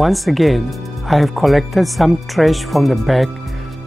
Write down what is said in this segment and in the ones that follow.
Once again, I have collected some trash from the bag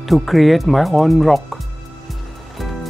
to create my own rock.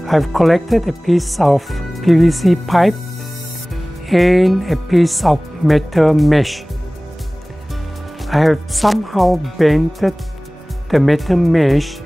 I've collected a piece of PVC pipe and a piece of metal mesh. I have somehow bended the metal mesh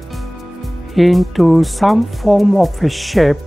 into some form of a shape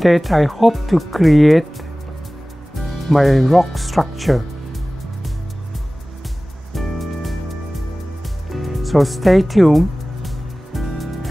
that I hope to create my rock structure. So stay tuned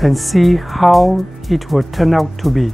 and see how it will turn out to be.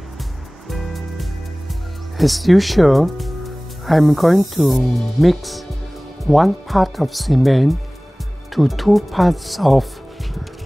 As usual, I'm going to mix one part of cement to two parts of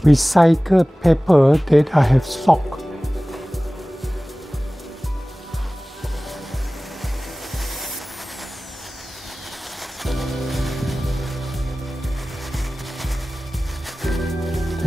recycled paper that I have soaked.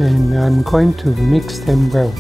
And I'm going to mix them well.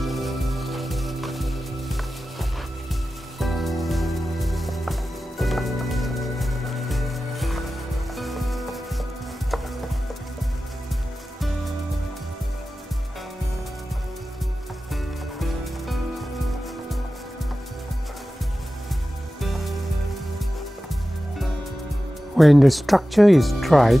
When the structure is dried,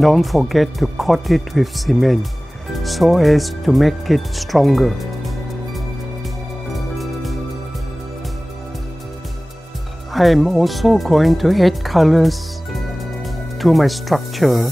don't forget to coat it with cement so as to make it stronger. I am also going to add colors to my structure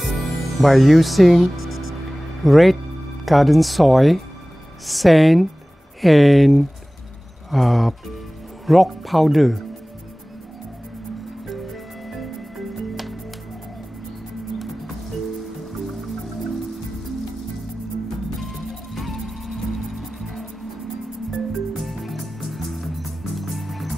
by using red garden soil, sand and uh, rock powder.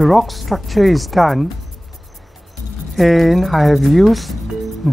The rock structure is done and I have used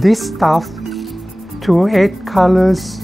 this stuff to add colors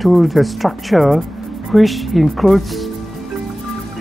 to the structure which includes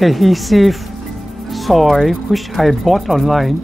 adhesive soil which I bought online,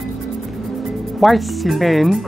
white cement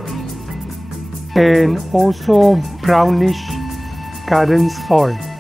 and also brownish garden soil.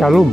Shalom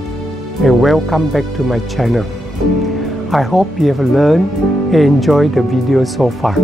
and welcome back to my channel. I hope you have learned and enjoyed the video so far.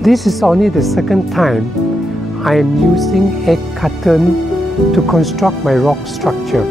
This is only the second time I am using egg carton to construct my rock structure.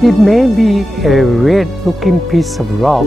It may be a weird looking piece of rock,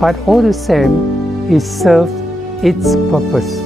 but all the same, it serves its purpose.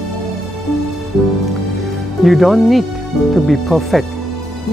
You don't need to be perfect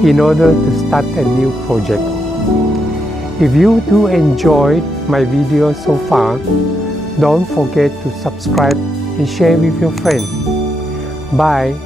in order to start a new project. If you do enjoy my video so far, don't forget to subscribe and share with your friends. Bye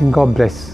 and God bless.